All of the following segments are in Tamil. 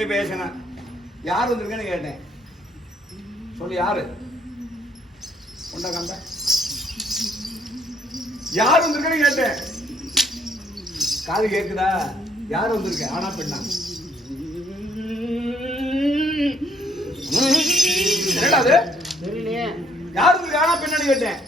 நின்று பேசினேன் யார் வந்திருக்கேன்னு கேட்டேன். சொல்லு யாரு? உண்ட கண்ட? யார் வந்திருக்கேன்னு கேட்டேன். காது கேக்குதா? யார் வந்திருக்க? ஆனா பெண்ணா? என்னடா அது? யார் வந்திருக்க? ஆனா பெண்ணான்னு கேட்டேன்.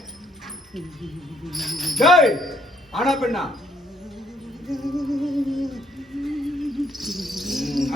ஆனா பெண்ணா?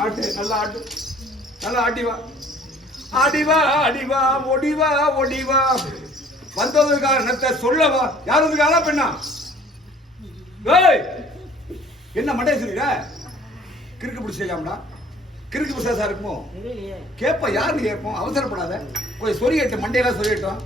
ஆட்டு நல்லா ஆட்டு. நல்லா ஆட்டி வா. ஆடி வா ஆடி வா ஒடி வா ஒடி வா. வந்தது காரணத்தை சொல்லவா. யார் வந்து ஆனா பெண்ணா? டேய் என்ன மண்டைய சொல்லிட கிறுக்கு பிடிச்சாம்டா கிறுக்கு பிடிச்சா இருக்குமோ? தெரியலையே யாருன்னு கேட்போம். அவசரப்படாத. கொஞ்சம் சொரியட்டும் மண்டையெல்லாம் சொரியட்டும்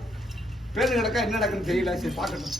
பேரு நடக்கா என்ன நடக்குன்னு தெரியல. சரி பார்க்கட்டும்.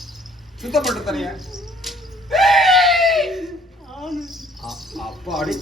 சுத்தம் பண்ணிட்டு தனியா. அப்பாடி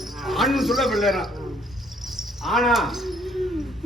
ஆண்னு சொல்ல பிள்ளைனா ஆனா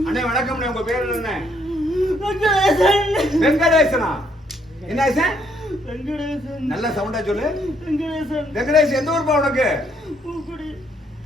அண்ணே வணக்கம் உங்க பேர் என்ன வெங்கடேசன். வெங்கடேசனா? என்ன நல்ல சவுண்டா சொல்லு. வெங்கடேசன். வெங்கடேஷ் எந்த ஊர்ப்பா உனக்கு? பூக்குடி.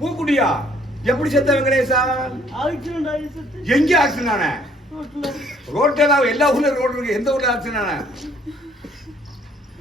பூக்குடியா? எப்படி செத்த வெங்கடேஷா எங்க ஆக்சிடென்ட் ஆன? ரோட்ல. தான் எல்லா ஊர்ல ரோடு இருக்கு. எந்த ஊர்ல ஆக்சிடென்ட் ஆன?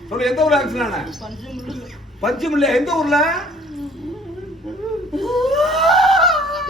சொல்லு எந்த ஊர்ல ஆக்சிடென்ட் ஆன? பஞ்சமில்ல. எந்த ஊர்ல?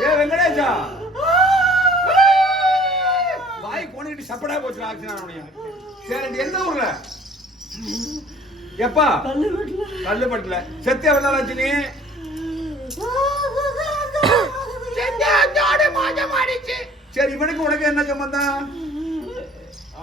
ஏ வெங்கடேஷா. வாய் கோணிக்கிட்டு சப்படா போச்சு ஆனவனையா சரி எந்த ஊர்ல? எப்பா? கல்லு வீட்டுல கல்லுப்பட்டுல. செத்தே எவ்வளவு நாள் ஆச்சு நீ? சரி இவனுக்கு உனக்கு என்ன சம்பந்தம்?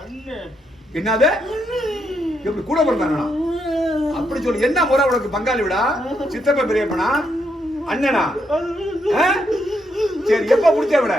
அண்ணன் என்னது? எப்படி கூட பிறந்தாங்களா அப்படி சொல்லு. என்ன முறை உனக்கு பங்காளி விடா? சித்தப்ப பெரியப்பனா? அண்ணனா? சரி எப்ப புடிச்ச விட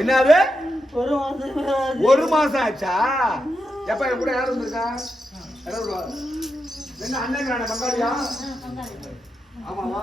என்னது ஒரு மாசம் ஆகுது. ஒரு ஆச்சா? எப்ப என் கூட யாரும் இருக்கா யாராவது வா. என்ன அண்ணன் பங்காளியா? ஆமாவா?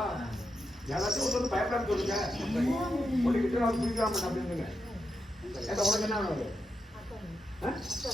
யாராச்சும் ஒருத்தர் வந்து பயப்படாம சொல்லுங்க. ஒன்றுக்கிட்ட அவர் பிடிக்காம அப்படின்னு ஏண்டா, உனக்கு என்ன வேணும் ஆ?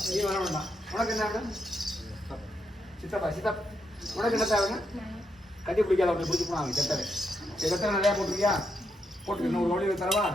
நீ வர வேண்டாம். உனக்கு என்ன வேணும் சித்தப்பா சித்தப்பா உனக்கு என்ன தேவைங்க? கட்டி பிடிக்காத அவனை பிடிச்சி போனாங்க செத்தவை சரி வெத்தலை நிறையா போட்டிருக்கியா? போட்டு இன்னும் ஒரு ஒளி தரவா?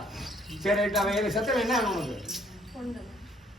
சரி ரைட் அவன் ஏழு செத்தவை என்ன வேணும் உனக்கு?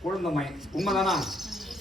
குழந்தம்மை. உண்மைதானா?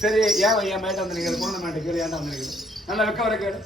சரி ஏன் என் மேட்ட வந்து நிற்கிறது குழந்தை மேட்ட கேளு ஏன்டா வந்து நிற்கிறது நல்லா வெக்க வர கேளு.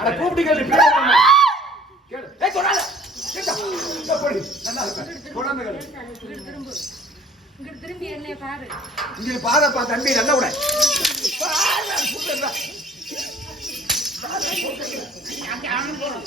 அட கூப்பிட்டு கேளு பேர் என்ன? கேளு. ஏய் தொடாத கேட்டா? இந்த போடி. நல்லா இருக்க குழந்தை கேளு. இங்கிட்டு திரும்பி என்னைய பாரு. இங்க பாதப்பா தம்பி நல்லா விட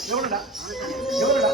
எவ்வளோடா எவ்வளோடா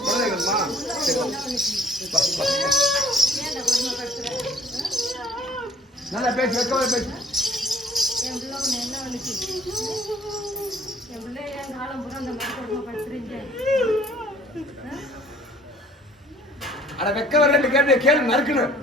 குழந்தைகள்மா நல்லா பேசு வெக்கவே பேசு. என் பிள்ளை என்ன வந்துச்சு என் பிள்ளை என் காலம் பூரா அந்த மாதிரி கொடுமைப்படுத்துறீங்க அட வெக்க வரல கேட்டு கேளு நறுக்கணும்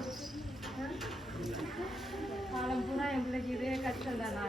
காலம் பூரா என் பிள்ளைக்கு இதே கஷ்டம் தானா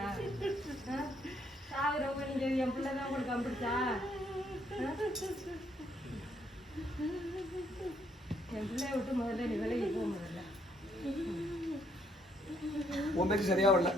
சாகுறவங்க நீங்க என் பிள்ளை தான் உங்களுக்கு அம்பிடுச்சா? என் பிள்ளைய விட்டு முதல்ல நீ விலகி போக முதல்ல. உன் பேச்சு சரியா வரல.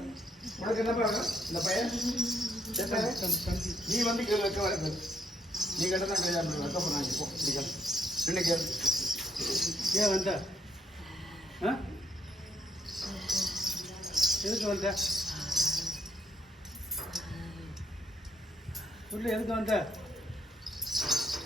உனக்கு என்ன வேணும் இந்த பையன்? நீ வந்து கேளு வைக்க வர நீ கேட்டதான் கிடையாது வைக்க போறாங்க போ பிடிக்கல நின்று கேளு. ஏன் வந்த? எதுக்கு வந்த? சொல்லு எதுக்கு வந்த?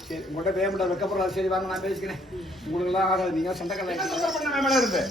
சரி உங்கள்கிட்ட பேமெண்ட் வைக்கப்படுறா சரி வாங்க நான் பேசிக்கிறேன். உங்களுக்கு எல்லாம் ஆகாது. நீங்க சொந்தக்காரங்க என்ன தொந்தரவு பண்ண மேல இருந்து?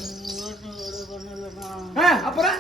ஆ, அப்புறம்?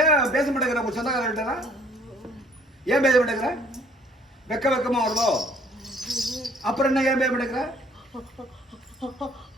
ஏன் பேச மாட்டேங்கிற? உங்க சொந்தக்காரர்கிட்ட ஏன் பேச மாட்டேங்கிற? வெக்க வெக்கமா வருதோ? அப்புறம் என்ன ஏன் பேச மாட்டேங்கிற?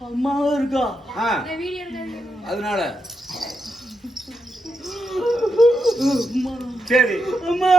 அம்மாவும் இருக்கா? அதனால. சரி. அம்மா.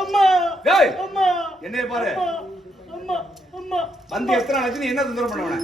அம்மா டேய். அம்மா என்னைய பாரு. அம்மா அம்மா வந்து எத்தனை ஆச்சு? நீ என்ன தொந்தரவு பண்ண உன?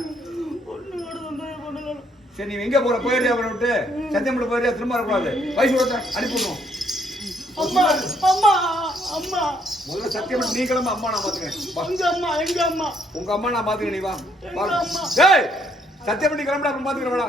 ஒண்ணு கூட தொந்தரவு பண்ணல. சரி நீ எங்க போற? போயிடுறியா அவரை விட்டு? சத்தியம்பட்டு போயிடுறியா? திரும்ப வரக்கூடாது. வயசு கொடுத்த அனுப்பி விடுவோம் அம்மா அம்மா அம்மா. முதல்ல சத்தியம்பட்டு நீ கிளம்ப அம்மா நான் பாத்துக்கிறேன். எங்க அம்மா எங்க அம்மா? உங்க அம்மா நான் பாத்துக்கிறேன் நீ வா. அம்மா? டேய் சத்தியம்பட்டி கிளம்புடா அப்புறம் பாத்துக்கிறேன் வாடா.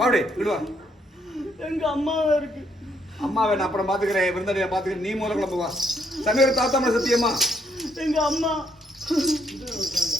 வாடி விடுவா எங்க அம்மா இருக்கு. அம்மாவை நான் அப்புறம் பாத்துக்கிறேன் விருந்தாளியை பாத்துக்கிறேன். நீ முதல்ல கிளம்பு வா. சமையல் தாத்தா மேல சத்தியமா? எங்க அம்மா.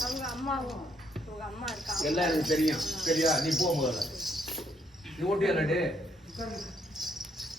அவங்க அம்மாவும் உங்க அம்மா இருக்கா எல்லாம் எனக்கு தெரியும். சரியா? நீ போ முதல்ல. நீ ஓட்டியா நட்டு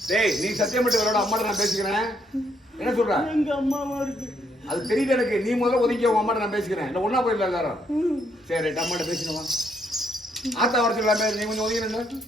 டேய் நீ சத்தியம் மட்டும் விளையாட அம்மாட்ட நான் பேசிக்கிறேன். என்ன சொல்ற? எங்க அம்மாவா இருக்கு. அது தெரியுது எனக்கு. நீ முதல்ல ஒதுக்கி உன் அம்மாட்ட நான் பேசிக்கிறேன். இல்லை ஒன்றா போயிடல எல்லாரும். சரி அம்மாட்ட பேசினவா ஆத்தா வர சொல்லாமே நீ கொஞ்சம் ஒதுங்கி நின்று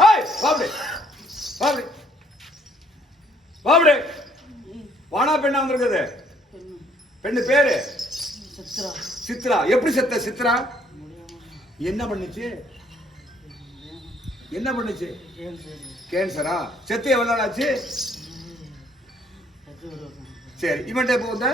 ஹாய் பாபுடே பாபுடே பாபுடே வானா பெண்ணா வந்திருக்குது. பெண்ணு பேரு? சித்ரா. எப்படி செத்த சித்ரா? என்ன பண்ணுச்சு? என்ன பண்ணுச்சு? கேன்சரா? செத்து எவ்வளவு நாள் ஆச்சு? சரி இவன்ட்ட எப்போ வந்த?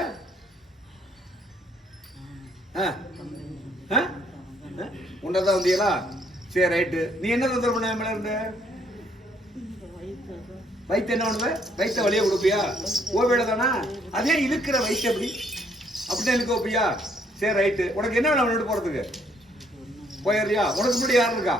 உண்டதான் வந்தீங்களா சரி ரைட்டு. நீ என்ன தொந்தரவு பண்ண மேல இருந்த? வயிற்று என்ன பண்ணுவ? வயிற்ற வழியை கொடுப்பியா? ஓவேட தானா? அதே இழுக்கிற வயிற்று எப்படி? அப்படின்னு இழுக்க வைப்பியா? சரி ரைட்டு உனக்கு என்ன வேணும் அவனோட போகிறதுக்கு போயிடுறியா? உனக்கு முன்னாடி யார் இருக்கா?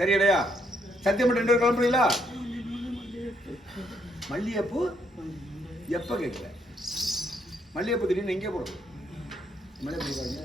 தெரியலையா? சத்தியம் ரெண்டு பேரும் கிளம்புறீங்களா? மல்லிகைப்பூ? எப்போ கேட்கல? மல்லிகைப்பூ திடீர்னு எங்கே போடுறது மல்லிகைப்பூ பாருங்க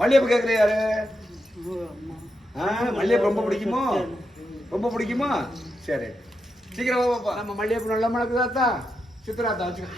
மல்லிகைப்பூ கேட்குற யாரு? மல்லிகைப்பூ ரொம்ப பிடிக்குமோ? ரொம்ப பிடிக்குமா? சரி. சீக்கிரம் வா பாப்பா நம்ம மல்லிகைப்பூ நல்லா மணக்குதாத்தா சித்திராத்தா வச்சுக்க.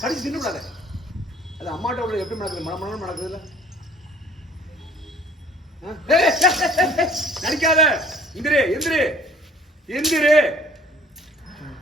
கடிச்சு தின்னு அது அம்மாட்ட உள்ள எப்படி மணக்குது? மன மனம் மணக்குதுல்ல ஆ? நடிக்காத. இந்திரே இந்திரே. இந்திரே.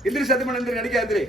இந்திரி சத்தியமான இந்திரி நடிக்காத இந்திரி.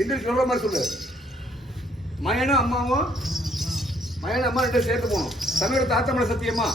எந்திரி சொல்ற மாதிரி சொல்லு. மயனும் அம்மாவும் மயனும் அம்மா ரெண்டு சேர்த்து போகணும். சமீர தாத்தமலை சத்தியமா?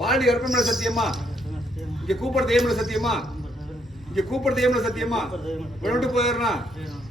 பாண்டி கருப்பமலை சத்தியமா? இங்க கூப்பிடுற தெய்வமலை சத்தியமா? இங்க கூப்பிடுற தெய்வமலை சத்தியமா? விட்டு போயிடுறேன்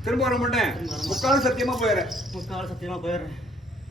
திரும்ப வர மாட்டேன். முக்காலும் சத்தியமா போயிடுறேன். முக்கால சத்தியமா போயிடுறேன்.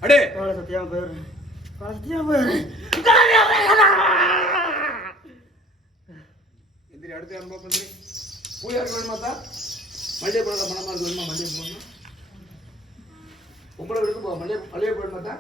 அடே! சத்தியமா போயிடுறேன். சத்தியமா போயிடுறேன். எந்திரி அடுத்த அனுபவம் பண்றி பூயாருக்கு வேணுமா தா மல்லிகை பழம் மனமா இருக்கு வேணுமா? மல்லிகை போடணும் உங்களை இருக்கு போ. மல்லிகை மல்லிகை போடணுமா தா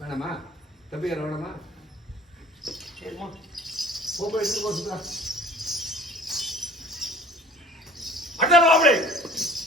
வேணாமா? தம்பியார் வேணாமா? சரிம்மா போ. போய் எடுத்துட்டு போ சுத்தா அடுத்த வாபடி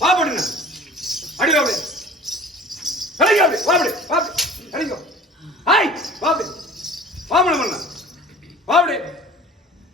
வாபடுங்க அடி வாபடி கலைங்க அப்படி வாபடி வாபடி கலைங்க ஹாய் வாபடி வாபடி பண்ண வாபடி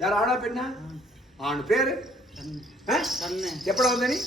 யார் ஆனா பெண்ணா? ஆண் பேரு? எப்படா வந்த நீ?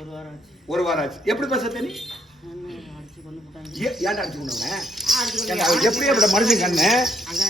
ஒரு வாரம் ஆச்சு. ஒரு வாரம் ஆச்சு. எப்படி பேச ஏ- ஏன்டா அடிச்சு கொண்டவன எப்படி அப்படி மனுஷன் கண்ணு?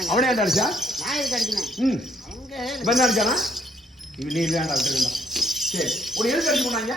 அவனே ஏன்டா அடிச்சா? ம். என்ன அடிச்சானா? இவன் நீ இல்லையாண்டா விட்டுருந்தா சரி. உன்னை எதுக்கு அடிச்சு கொண்டாங்க?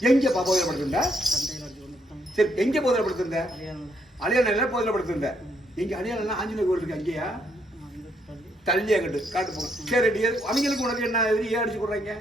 எங்க போதில் படுத்திருந்த சரி எங்க போதில் படுத்திருந்த அலியானில் போதில் படுத்திருந்த அலியானா ஆஞ்சநேயர் கோயில் இருக்கு. அங்கேயா? தள்ளி அங்கிட்டு. காட்டு போங்க சரி அவங்களுக்கு உனக்கு என்ன எதிரி? ஏன் அடிச்சு கொடுறாங்க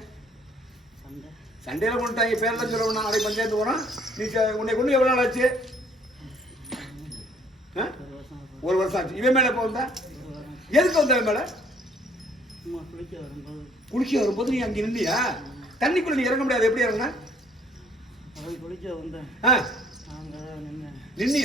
சண்டையில் கொண்டுட்டாங்க. பேர்லாம் சொல்லுவோம் நாளைக்கு பஞ்சாயத்து போனால் நீ உன்னை கொண்டு எவ்வளோ நாள் ஆச்சு? ஆ? ஒரு வருஷம் ஆச்சு. இவன் மேலே எப்போ வந்தா? எதுக்கு வந்த இவன் மேலே? குளிக்க வரும்போது நீ அங்கே நின்றியா தண்ணிக்குள்ள நீ இறங்க முடியாது. எப்படி இறங்க அவன் குளிக்க ஆ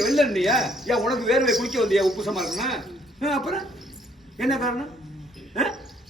வெளில நின்னியா? ஏன் உனக்கு வேர்வை குளிக்க வந்தியா? உப்பு சமா இருக்குன்னா ஆ, அப்புறம்? என்ன காரணம் ஆ?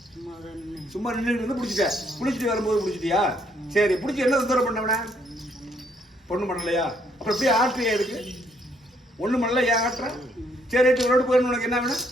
சும்மா தான் நின்னேன் சும்மா நின்று இருந்து பிடிச்சிட்ட. குளிச்சுட்டு வரும்போது பிடிச்சிட்டியா? சரி பிடிச்சி என்ன தொந்தரவு பண்ணவன? பொண்ணு பண்ணலையா? அப்புறம் எப்படி ஆட்டுறியா இருக்கு ஒன்றும் பண்ணல ஏன் ஆட்டுற? சரி ரைட்டு ரோடு போயிடணும் உனக்கு என்ன வேணும்?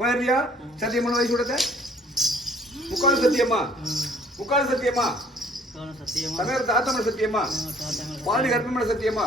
போயிடுறியா சத்தியமான வயசு கொடுத்த? முக்கால் சத்தியமா? முக்கால் சத்தியமா? காலம் சத்தியமா சத்தியம்மா சத்தியமா? பாலி கர்ப்பமன சத்தியமா?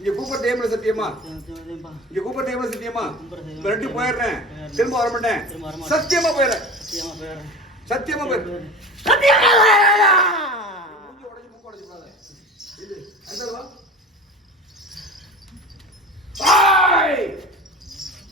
இங்க கூப்பிட்ட தேமல சத்தியமா? இங்க கூப்பிட்ட தேமல சத்தியமா? ரெண்டு போயிடுறேன். திரும்ப வர மாட்டேன் திரும்ப வர மாட்டேன். சத்தியமா போயிடுறேன். சத்தியமா போயிடுறேன் சத்தியமா!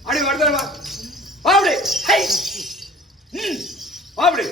அடி வருதா வாபடி ஹை ம் வாபடி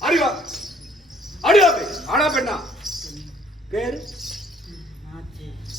அடி வா அடி வாபடி பெண்ணா பேரு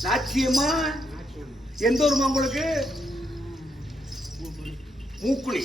நாச்சியம்மா எந்த ஊருமா உங்களுக்கு மூக்குழி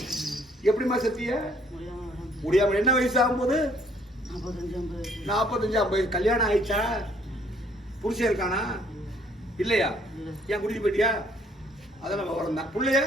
எப்படிம்மா சத்திய முடியாம முடியாம என்ன வயசு ஆகும்போது? நாற்பத்தஞ்சு ஐம்பது. கல்யாணம் ஆயிடுச்சா? புருஷன் இருக்கானா? இல்லையா? இல்லை. ஏன் குடிச்சு போயிட்டியா? அதெல்லாம் விவரம் தான் பிள்ளைய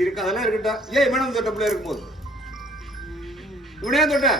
இருக்கு அதெல்லாம் இருக்கட்டும் ஏன் இவனும் தொட்ட பிள்ளை இருக்கும்போது? இவனே தொட்ட?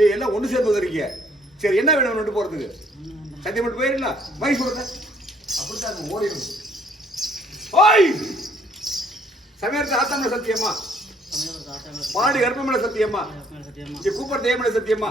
ஏய் எல்லாம் ஒன்று சேர்ந்து வந்திருக்கீங்க சரி என்ன வேணும் விட்டு வேண்டாம். சத்தியம் மட்டும் போயிடல மைக் சொல்லுங்க அப்படித்தான் ஓடிடும். ஓய்! சமயத்து ஆத்தமல சத்தியம்மா. பாடி கர்ப்பமல சத்தியம்மா. சத்தியமா இங்க கூப்பிட தேவமல சத்தியம்மா.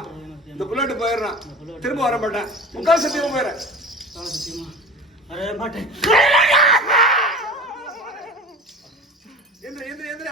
இந்த புல்லட்டு போயிடுறான். திரும்ப வர மாட்டேன். முக்கால் சத்தியமா போயிடுறேன். கால சத்தியமா வரவே மாட்டேன்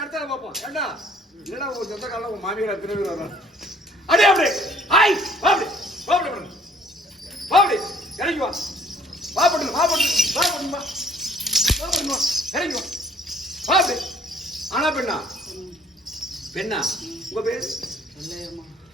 அடுத்த பார்ப்போம். ஏண்டா? என்னடா உன் சொந்த காலம் உன் மாமியார் திரும்பி வரும் அடே அப்படி ஹாய் அப்படி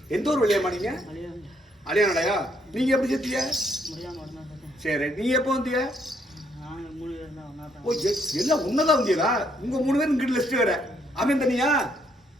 எந்த ஊர் வெளியம்மா நீங்க? மலையாளம் நீங்க எப்படி செத்திய சரி நீ எப்போ வந்தீங்க தான் ஓ எல்லாம் உன்னதான் வந்தியதா? உங்க மூணு பேரும் இங்கிட்டு லிஸ்ட் வேற. அவன் தனியா?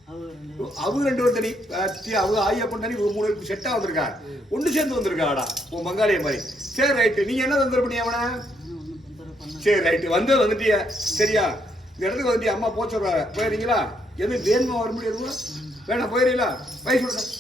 ரெண்டு அவங்க ரெண்டு பேரும் தனி. அத்தி அவங்க ஆயப்பன் தனி ஒரு மூணு பேருக்கு செட்டா வந்திருக்கா? ஒண்ணு சேர்ந்து வந்திருக்காடா? உன் பங்காளிய மாதிரி. சரி ரைட்டு நீங்க என்ன தொந்தரவு பண்ணி அவன? சரி ரைட்டு வந்து வந்துட்டிய. சரியா? இந்த இடத்துக்கு வந்துட்டிய. அம்மா போச்சு போயிடுறீங்களா? போயிருங்களா எது வேணுமா? வர முடியாது வேணாம் போயிடுறீங்களா? வயசு சொல்றேன்.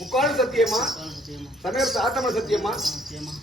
முக்கால் சத்தியமா? கால சத்தியமா சமயத்து சத்தியமா?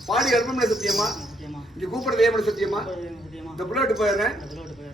பாடி கர்ப்பமனை சத்தியமா? இங்க கூப்பிட தேவமனை சத்தியமா? இந்த புள்ளட்டு போயிடுறேன்.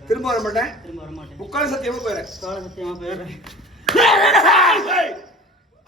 திரும்ப வர மாட்டேன். திரும்ப முக்கால் சத்தியமா போயிடுறேன். கால சத்தியமா போயிடுறேன்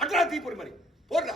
அட்ரா தீப்பொறி மாதிரி. போடுறா.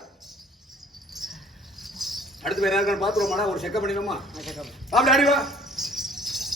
அடுத்து வேற யாருக்கான பாத்துருவோமாடா ஒரு செக்கப் பண்ணிடுவோமா அப்படி அடி வா.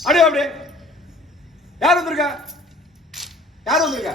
அடி அப்படி யார் வந்திருக்கா? யார் வந்திருக்கா?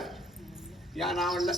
யா நான் வரல.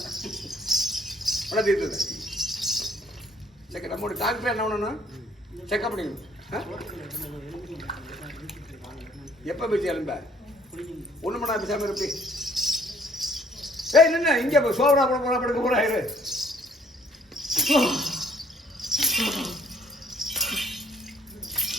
உடனே தீர்த்தது செக்க நம்மளோட டாக்டர் என்ன பண்ணணும்? செக்கப் பண்ணிக்கணும்? எப்ப போய் எழும்ப ஒண்ணு மணி நேரம் பேசாம இருப்பி ஏய் நின்ன இங்க போ, சோபரா போட போறா படுக்க போறா இரு.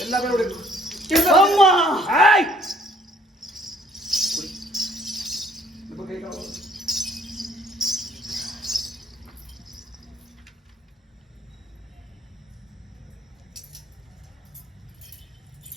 எல்லாமே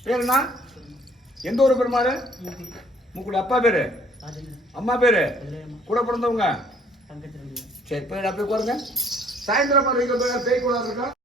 பேர் என்ன எந்த ஊர் பெருமாள்? முக்குடி அப்பா பேரு? அம்மா பேரு? கூட பிறந்தவங்க? பேர். சரி போய் அப்படியே போறங்க சாயந்தரம் மாதிரி பேய் கூட இருக்கா?